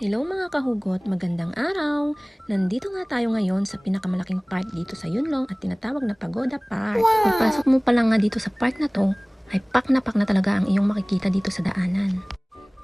Hello mga kahugot, magandang araw! Nandito nga tayo ngayon sa pinakamalaking park dito sa Yunlong at tinatawag na Pagoda Park. Pagpasok mo pa lang nga dito sa park na to, ay pak na pak na talaga ang iyong makikita dito sa daanan.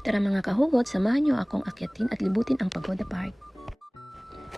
Tara mga kahugot, samahan niyo akong akyatin at libutin ang Pagoda Park.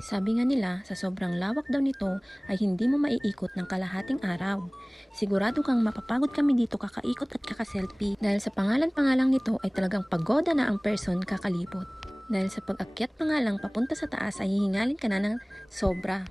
Sabi nga nila, sa sobrang lawak daw nito ay hindi mo maiikot ng kalahating araw. Sigurado kang mapapagod kami dito kakaikot at kakaselfie dahil sa pangalan-pangalang nito ay talagang pagoda na ang person kakalipot. Dahil sa pag-akyat pa nga lang papunta sa taas ay hihingalin ka na ng sobra.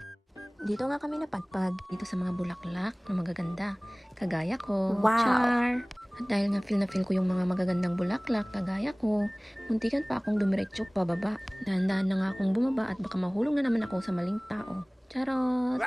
Dito nga kami napadpad dito sa mga bulaklak na magaganda. Kagaya ko, Wow! char! At dahil nga feel na feel ko yung mga magagandang bulaklak, kagaya ko, muntikan pa akong dumiretso pababa. Dahan-dahan na nga akong bumaba at baka mahulog na naman ako sa maling tao. Charot!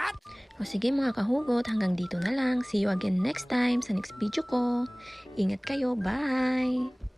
O sige mga kahugot, hanggang dito na lang. See you again next time sa next video ko. Ingat kayo. Bye!